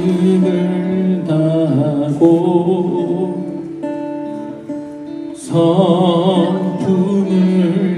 힘을 다하고 성품을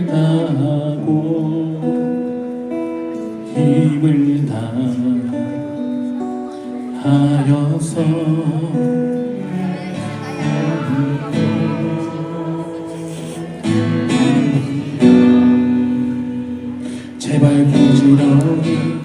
다하고 힘을 다하여서 제발 부지런히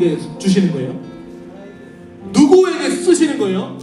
누구에게 주시는 거예요? 누구에게 쓰시는 거예요?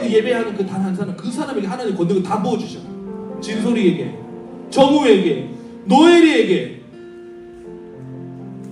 그 예배하는 그 단 한 사람, 그 사람에게 하나님 권능을 다 부어주셔. 진솔이에게, 정우에게, 노엘이에게,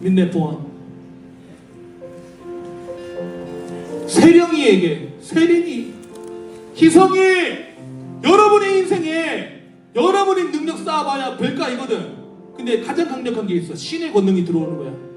민네 포함, 세령이에게, 세령이, 희성이, 여러분의 인생에 여러분의 능력 쌓아봐야 별거 아니거든. 근데 가장 강력한 게 있어. 신의 권능이 들어오는 거야.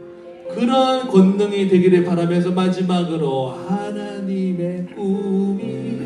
그런 권능이 되기를 바라면서 마지막으로 하나님의 꿈이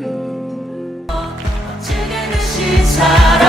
지게 되신 사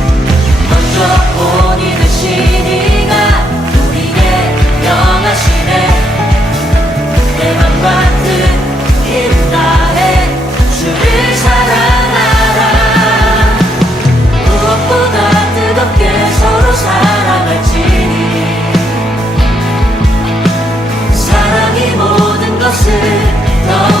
No.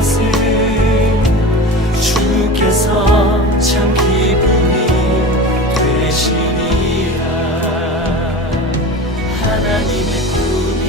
것을 주께서 참 기쁨이 되시니라. 하나님의 꿈이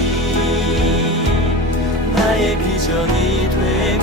나의 비전이 되고